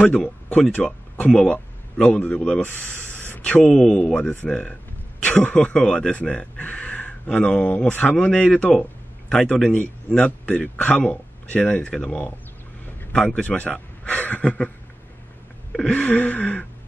はいどうも、こんにちは、こんばんは、ラウンドでございます。今日はですね、今日はですね、あのもうサムネイルとタイトルになってるかもしれないんですけども、パンクしました。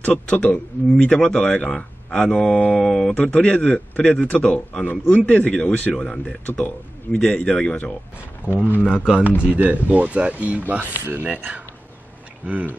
ちょ、ちょっと見てもらった方がいいかな。あのと、とりあえず、とりあえずちょっと、あの、運転席の後ろなんで、ちょっと見ていただきましょう。こんな感じでございますね。うん。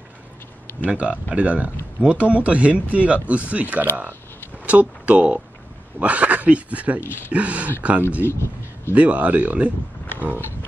なんか、あれだな。もともと扁平が薄いから、ちょっと、わかりづらい感じ？ではあるよね。うん。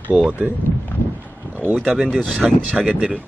こうやってね。大分弁で言うとしゃしゃげてる。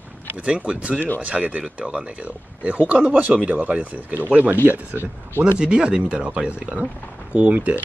全国で通じるのがしゃげてるってわかんないけど。え、他の場所を見ればわかりやすいんですけど、これまあリアですよね。同じリアで見たらわかりやすいかな。こう見て、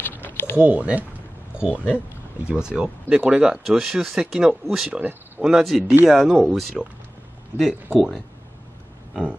こうね。こうね。いきますよ。で、これが助手席の後ろね。同じリアの後ろ。で、こうね。うん。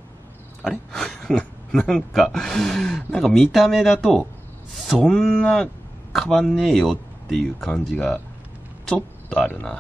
あれ？なんか、なんか見た目だと、そんな変わんねえよっていう感じが、ちょっとあるな。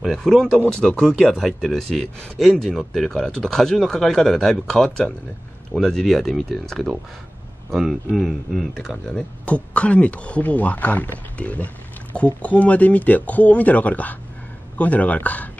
これね、フロントもちょっと空気圧入ってるし、エンジン乗ってるから、ちょっと荷重のかかり方がだいぶ変わっちゃうんでね。同じリアで見てるんですけど、うん、うん、うんって感じだね。こっから見るとほぼわかんないっていうね。ここまで見て、こう見たらわかるか。こう見たらわかるか。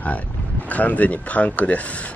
はい。完全にパンクです。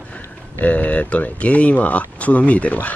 えー、っとね、原因は、あ、ちょうど見えてるわ。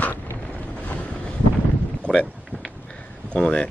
これ。このね、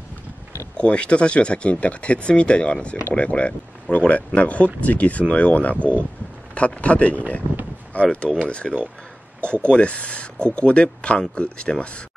こう人差しの先になんか鉄みたいのがあるんですよ。これ、これ。これ、これ。なんかホッチキスのような、こう、た、縦にね、あると思うんですけど、ここです。ここでパンクしてます。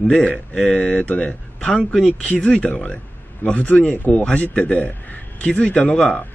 で、えー、っとね、パンクに気づいたのがね、まあ普通にこう走ってて、気づいたのが、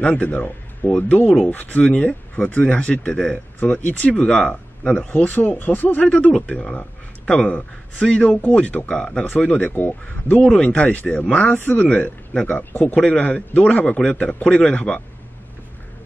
なんて言うんだろう。こう、道路を普通にね、普通に走ってて、その一部が、なんだろ、舗装、舗装された道路っていうのかな。多分、水道工事とか、なんかそういうので、こう、道路に対して、まっすぐね、なんか、こ、これぐらいのね、道路幅がこれだったら、これぐらいの幅。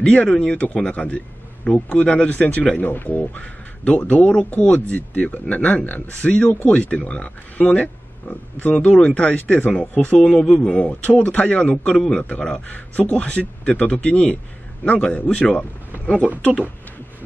リアルに言うとこんな感じ。6、70センチぐらいの、こう、道路工事っていうか、な、なんなん水道工事っていうのかなそのね、その道路に対して、その舗装の部分を、ちょうどタイヤが乗っかる部分だったから、そこを走ってた時に、なんかね、後ろが、なんか、ちょっと、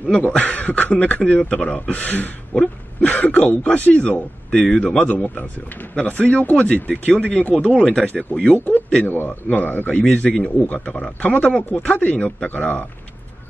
なんか、こんな感じになったから、あれ？なんかおかしいぞっていうのをまず思ったんですよ。なんか水道工事って基本的にこう道路に対してこう横っていうのが、まあなんかイメージ的に多かったから、たまたまこう縦に乗ったから、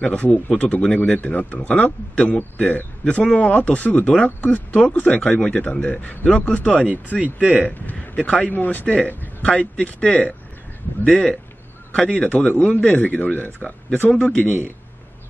なんかそう、こうちょっとぐねぐねってなったのかなって思って、で、その後すぐドラッグ、ドラッグストアに買い物行ってたんで、ドラッグストアに着いて、で、買い物して、帰ってきて、で、帰ってきたら当然運転席乗るじゃないですか。で、その時に、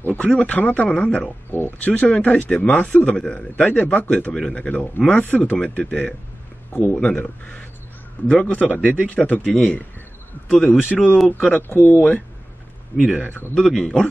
俺車たまたまなんだろう、こう、駐車場に対してまっすぐ止めてたんだね。大体バックで止めるんだけど、まっすぐ止めてて、こう、なんだろう、ドラッグストアが出てきた時に、当然後ろからこうね、見るじゃないですか。その時に、あれ？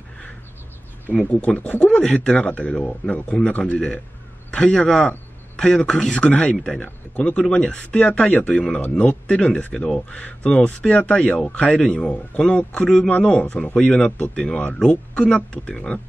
もうここ、ここまで減ってなかったけど、なんかこんな感じで、タイヤが、タイヤの空気少ないみたいな。この車にはスペアタイヤというものが乗ってるんですけど、そのスペアタイヤを変えるにも、この車のそのホイールナットっていうのは、ロックナットっていうのかな？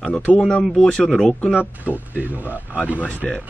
あの、盗難防止用のロックナットっていうのがありまして、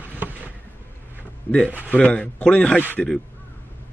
で、それがね、これに入ってる、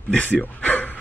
ですよ。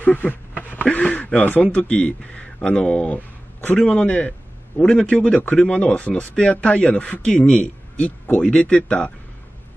だからその時、あの、車のね、俺の記憶では車のそのスペアタイヤの付近に1個入れてた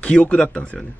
記憶だったんですよね。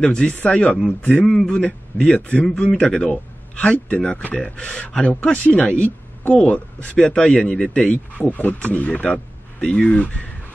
でも実際はもう全部ね、リア全部見たけど、入ってなくて、あれおかしいな、1個スペアタイヤに入れて、1個こっちに入れたっていう、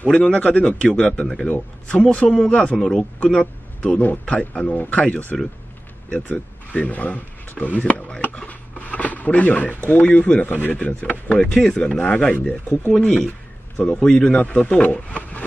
俺の中での記憶だったんだけど、そもそもがそのロックナットのたいあの解除するやつっていうのかな。ちょっと見せた方がいいか。これにはね、こういう風な感じで入れてるんですよ。これケースが長いんで、ここに、そのホイールナットと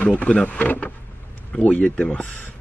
ロックナットを入れてます。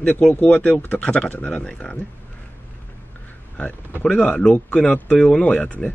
で、これこうやって置くとカチャカチャならないからね。はい。これがロックナット用のやつね。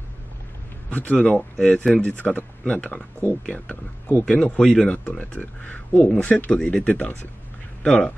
普通の、えー先日買った、なんだかな？貢献やったかな？貢献のホイールナットのやつをもうセットで入れてたんですよ。だから、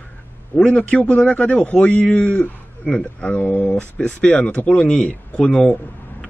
俺の記憶の中ではホイール、なんだ、あのー、スペアのところに、この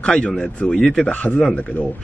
解除のやつを入れてたはずなんだけど、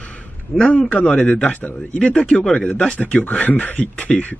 なんかのあれで出したので、入れた記憶あるけど出した記憶がないっていう。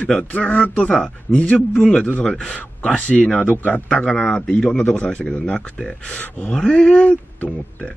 だからずーっとさ、20分ぐらいずっとかで、おかしいな、どっかあったかなっていろんなとこ探したけどなくて、あれ？と思って。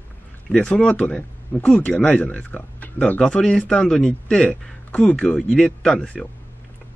で、その後ね、もう空気がないじゃないですか。だからガソリンスタンドに行って空気を入れたんですよ。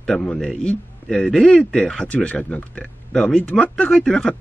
だからもうね、いえ0.8ぐらいしか入ってなくて。だから全く入ってなかっ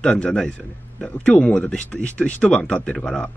たんじゃないですよね。だ今日もうだってひとひと一晩経ってるから、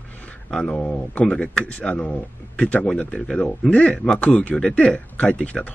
あのーこんだけ、あのーぺっちゃんこになってるけど、で、まあ空気を入れて帰ってきたと。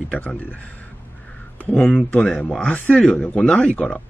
いった感じです。ほんとね、もう焦るよね。これないから。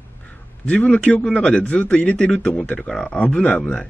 自分の記憶の中でずっと入れてるって思ってるから、危ない危ない。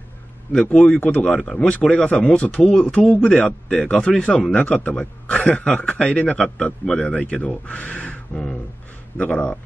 で、こういうことがあるから。もしこれがさ、もうちょっと遠くであって、ガソリンスタンドもなかった場合、帰れなかったまではないけど、うん。だから、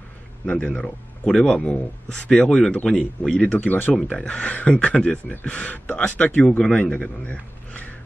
なんて言うんだろう。これはもう、スペアホイールのとこにもう入れときましょうみたいな 感じですね。出した記憶がないんだけどね。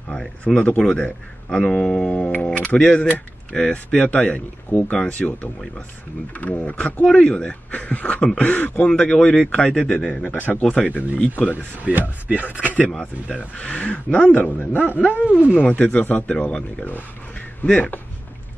はい。そんなところで、あのー、とりあえずね、えースペアタイヤに交換しようと思います。もう、かっこ悪いよね。この、こんだけオイル変えててね、なんか車高下げてるのに1個だけスペア、スペアつけてますみたいな。なんだろうね。な、何の鉄が触ってるかわかんないけど。で、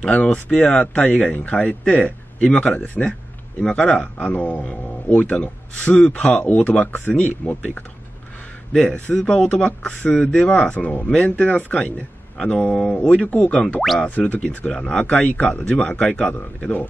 あの、スペアタイヤ以外に変えて、今からですね。今から、あのー大分のスーパーオートバックスに持っていくと。で、スーパーオートバックスでは、その、メンテナンス会員ね。あのオイル交換とかするときに作るあの赤いカード、自分赤いカードなんだけど、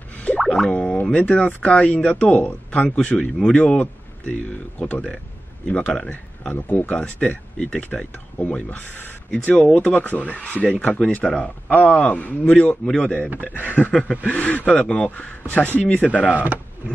あのメンテナンス会員だと、タンク修理無料っていうことで、今からね、あの、交換して行ってきたいと思います。一応、オートバックスをね、知り合いに確認したら、ああ、無料、無料で、みたいな。ただ、この、写真見せたら、うー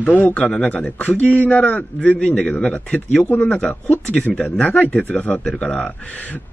ん、どうかななんかね、釘なら全然いいんだけど、なんか鉄、横のなんか、ホッチキスみたいな長い鉄が刺さってるから、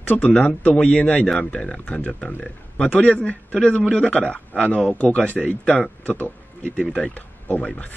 ちょっとなんとも言えないな、みたいな感じだったんで。まあ、とりあえずね、とりあえず無料だから、あの、交換して、一旦、ちょっと、行ってみたいと思います。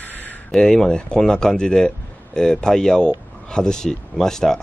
えー今ね、こんな感じで、えータイヤを外しました。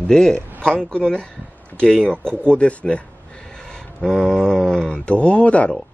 で、パンクのね、原因はここですね。うーん、どうだろ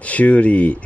う。修理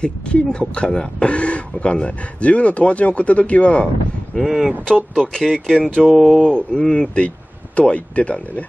できんのかな？わかんない。自分の友達に送った時は、うん、ちょっと経験上、うんってとは言ってたんでね。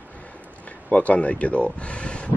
わかんないけど、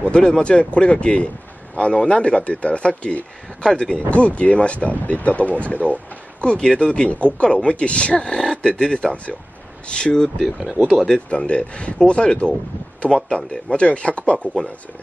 まあとりあえず間違いないこれが原因。あの、なんでかって言ったら、さっき帰る時に空気入れましたって言ったと思うんですけど、空気入れた時にこっから思いっきりシューって出てたんですよ。シューっていうかね、音が出てたんで、これ押さえると止まったんで、間違いなく100%ここなんですよね。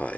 はい。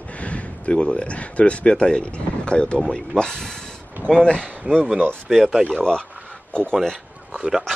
ということで、とりあえずスペアタイヤに変えようと思います。このね、ムーブのスペアタイヤは、ここね、暗。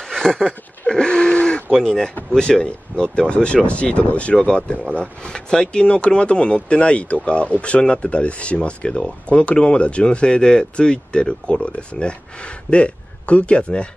ここにね、後ろに乗ってます。後ろはシートの後ろ側っていうのかな。最近の車とも乗ってないとか、オプションになってたりしますけど、この車まだ純正でついてる頃ですね。で、空気圧ね、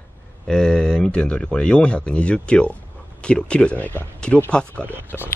えー、見てる通りこれ420キロ、キロ、キロじゃないか、キロパスカルだったかな。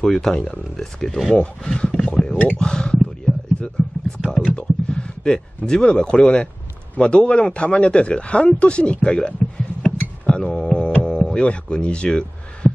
そういう単位なんですけども、これを、とりあえず、使うと。で、自分の場合これをね、まあ動画でもたまにやってるんですけど、半年に1回ぐらい、あのー、420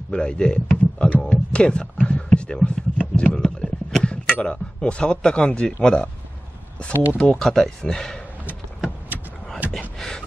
ぐらいで、あのー検査してます。自分の中でね。だから、もう触った感じ、まだ、相当硬いですね。はい。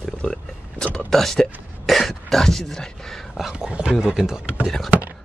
ということで、ちょっと出して、出しづらい。あ、これをどけんと出なかった。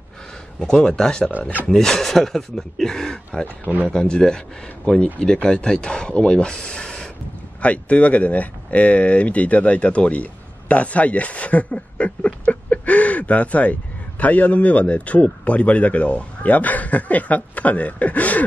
もうこの前出したからね、ネジ探すのに。はい、こんな感じで、これに入れ替えたいと思います。はい、というわけでね、えー、見ていただいた通り、ダサいです。ダサい。タイヤの目はね、超バリバリだけど、やっぱ、やっぱね、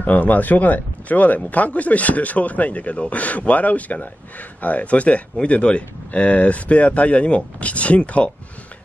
うん、まあ、しょうがない。しょうがない。もうパンクしても一緒でしょうがないんだけど、笑うしかない。はい。そして、もう見ての通り、えー、スペアタイヤにもきちんと、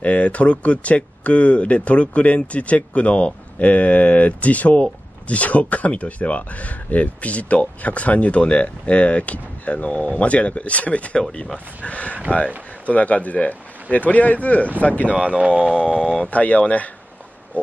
えー、トルクチェック、レトルクレンチチェックの、えー、自称、自称神としては、えー、ピシッと103ニュートンで、えーきあのー間違いなく 締めております。はい。そんな感じで。で、とりあえず、さっきのあのータイヤをね、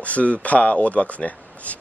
スーパーオートバックスね、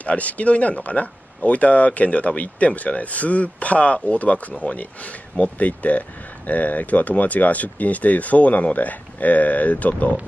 あれ、式戸になるのかな？大分県では多分1店舗しかない、スーパーオートバックスの方に持って行って、えー今日は友達が出勤しているそうなので、えーちょっと、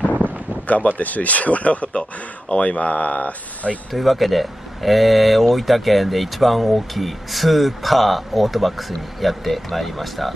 頑張って修理してもらおうと思います。はい、というわけで、えー、大分県で一番大きいスーパーオートバックスにやってまいりました。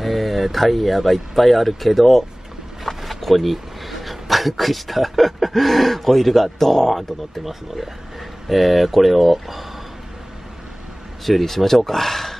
えー、タイヤがいっぱいあるけど、ここにパンクした ホイールがドーンと乗ってますので、えー、これを修理しましょうか。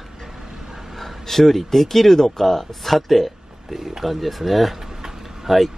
修理できるのか、さて、っていう感じですね。はい。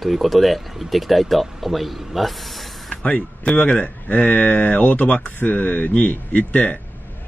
ということで、行ってきたいと思います。はい。というわけで、えー、オートバックスに行って、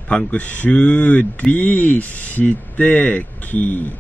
パンク修理してき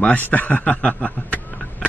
ました。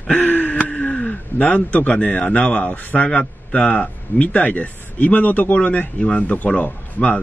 なんとかね、穴は塞がったみたいです。今のところね、今のところ。まあ、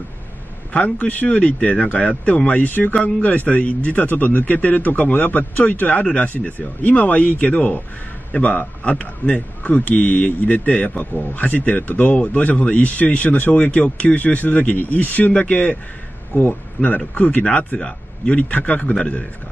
パンク修理ってなんかやってもまあ一週間ぐらいしたら実はちょっと抜けてるとかもやっぱちょいちょいあるらしいんですよ。今はいいけど、やっぱ、あた、ね、空気入れて、やっぱこう、走ってると、どう、どうしてもその一瞬一瞬の衝撃を吸収するときに、一瞬だけ、こう、なんだろう、空気の圧がより高くなるじゃないですか。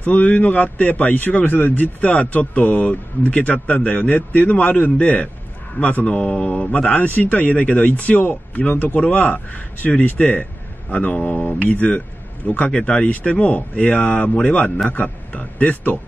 そういうのがあって、やっぱ一週間ぐらいすると、実はちょっと抜けちゃったんだよねっていうのもあるんで、まあその、まだ安心とは言えないけど、一応、今のところは修理して、あの水をかけたりしても、エアー漏れはなかったですと。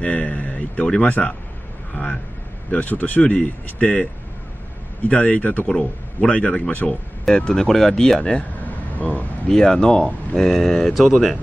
えー言っておりました。はい。ではちょっと修理していただいたところをご覧いただきましょう。えーっとね、これがリアね。うん。リアの、えー、ちょうどね、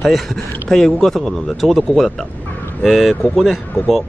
タイヤ、タイヤ動かそうかなんだ。ちょうどここだった。えー、ここね、ここ。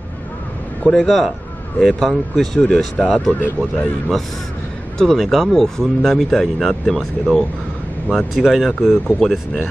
これが、えーパンク修理をした後でございます。ちょっとね、ガムを踏んだみたいになってますけど、間違いなくここですね。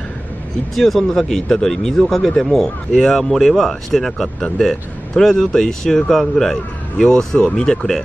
一応そんなさっき言った通り水をかけてもエア漏れはしてなかったんでとりあえずちょっと1週間ぐらい様子を見てくれ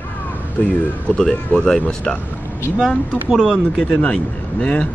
ということでございました。今のところは抜けてないんだよね、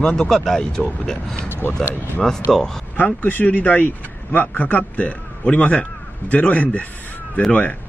うんところは大丈夫でございますと。パンク修理代はかかっておりません。0円です。0円。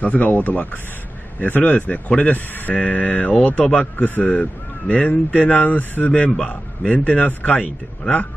さすがオートバックスえーそれはですね、これです。えー、オートバックスメンテナンスメンバー、メンテナンス会員っていうのかな。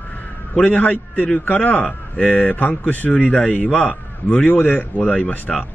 これに入ってるから、えー、パンク修理代は無料でございました。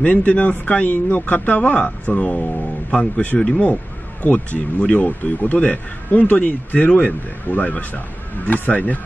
メンテナンス会員の方は、その、パンク修理も工賃無料ということで、本当に0円でございました。実際ね。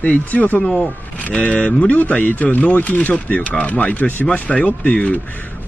で、一応その、えー無料対一応納品書っていうか、まあ一応しましたよっていう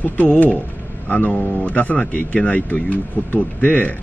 ことを、あのー出さなきゃいけないということで、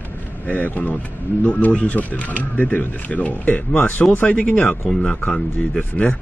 えーこの納品書っていうのかな？出てるんですけど、でまあ詳細的にはこんな感じですね。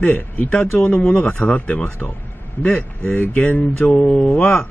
で、板状のものが刺さってますと。で、えー現状は、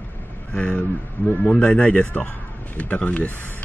えも問題ないですといった感じです。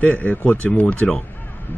で、えーコーチももちろん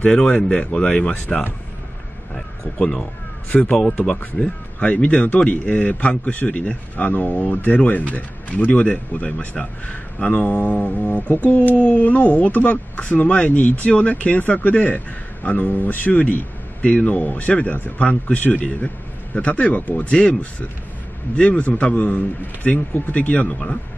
0円でございました。はい、ここのスーパーオートバックスね。はい、見ての通り、えーパンク修理ね、あのー0円で、無料でございました。あのーここのオートバックスの前に一応ね、検索で、あのー修理っていうのを調べてたんですよ。パンク修理でね。例えばこう、ジェームス。ジェームスも多分全国的なのかな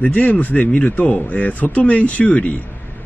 で、ジェームスで見ると、えー外面修理、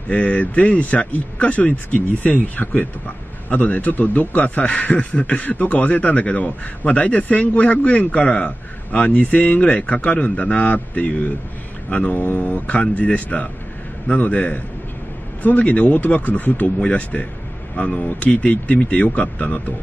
えー全車1箇所につき2100円とか。あとね、ちょっとどっかさ、どっか忘れたんだけど、まあ大体1500円からあ2000円ぐらいかかるんだなっていう、あのー感じでした。なので、その時にね、オートバックスのふと思い出して、あのー聞いて行ってみてよかったなと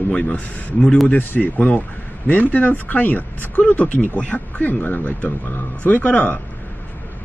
思います。無料ですし、このメンテナンス会員が作る時に500円がなんか言ったのかな。それから、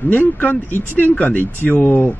年間、1年間で一応、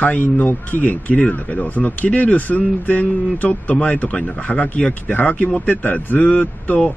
会員の期限切れるんだけど、その切れる寸前ちょっと前とかになんかハガキが来て、ハガキ持ってったらずっと、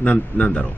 なん、なんだろ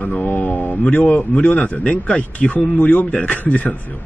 う。あのー無料、無料なんですよ。年会費基本無料みたいな感じなんですよ。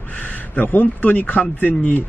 だから本当に完全に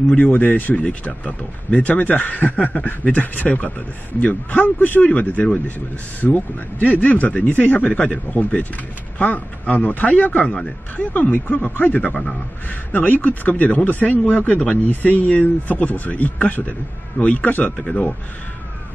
無料で修理できちゃったと。めちゃめちゃ めちゃめちゃ良かったです。いや、パンク修理まで0円でしてくれてすごくない？ジェジェームズだって2100円で書いてるから、ホームページにね。パン、あの、タイヤ感がね、タイヤ感もいくらか書いてたかな？なんかいくつか見てて、ほんと1500円とか2000円そこそこする。1箇所でね。もう1箇所だったけど、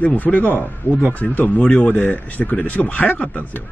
でもそれが、オートバックスにと無料でしてくれて、しかも早かったんですよ。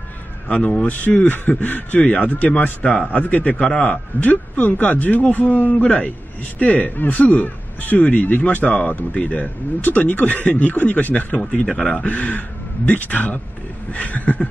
あの、週、注意預けました。預けてから、10分か15分ぐらいして、もうすぐ修理できましたと思ってきて、ちょっとニコ、ニコニコしながら持ってきたから、できたって。だ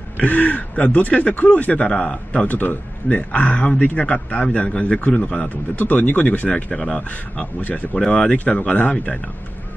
からどっちかして苦労してたら、多分ちょっとね、ああ、できなかった、みたいな感じで来るのかなと思って、ちょっとニコニコしながら来たから、あ、もしかしてこれはできたのかな、みたいな。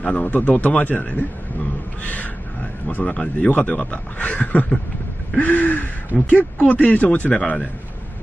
あの、と、と友達なんでね。うん。はい。まあそんな感じで、よかったよかった。結構テンション落ちてたからね。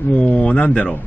もう、なんだろう。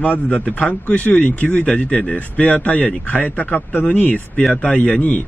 まずだってパンク修理に気づいた時点でスペアタイヤに変えたかったのに、スペアタイヤに、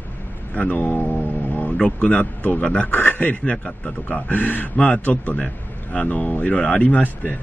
あのー、ロックナットがなく帰れなかったとか、まあちょっとね、あの、いろいろありまして、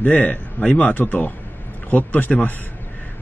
で、まあ今はちょっと、ほっとしてます。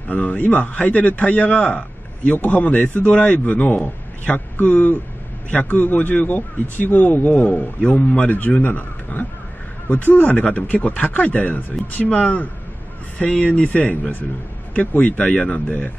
あの、今履いてるタイヤが、横浜の S ドライブの100、155?155-4017 だったかな？これ通販で買っても結構高いタイヤなんですよ。1万1000円、2000円ぐらいする。結構いいタイヤなんで、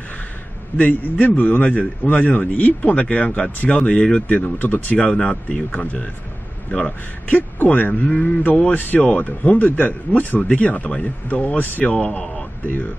で、全部同じ、同じなのに、1本だけなんか違うの入れるっていうのもちょっと違うなっていう感じじゃないですか。だから、結構ね、うーん、どうしようって、本当に、もしそのできなかった場合ね、どうしようっていう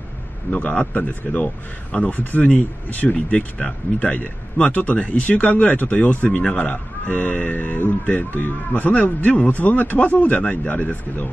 のがあったんですけど、あの、普通に修理できたみたいで。まあちょっとね、一週間ぐらいちょっと様子見ながら、えー、運転という。まあそんな、自分もそんな飛ばそうじゃないんであれですけど、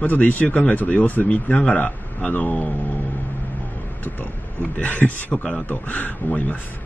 まあちょっと一週間ぐらいちょっと様子見ながら、あのー、ちょっと運転しようかなと思います。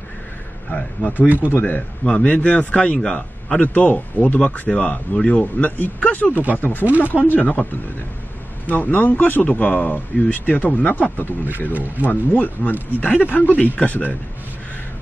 はい。まあということで、まあメンテナンス会員があると、オートバックスでは無料。な、一箇所とか、なんかそんな感じじゃなかったんだよね。な、何箇所とかいう指定は多分なかったと思うんだけど、まあもう、まあ、大体パンクで一箇所だよね。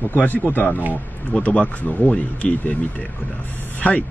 まあ詳しいことはあの、オートバックスの方に聞いてみてください。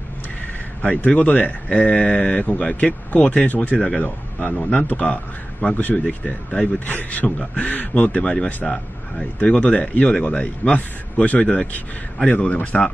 はい。ということで、えー、今回結構テンション落ちてたけど、あの、なんとかバンク修理できて、だいぶテンションが 戻ってまいりました。はい。ということで、以上でございます。ご視聴いただき、ありがとうございました。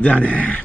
じゃあね。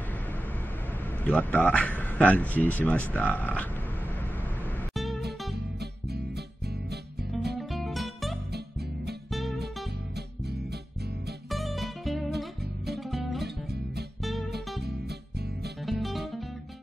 よかった。安心しました。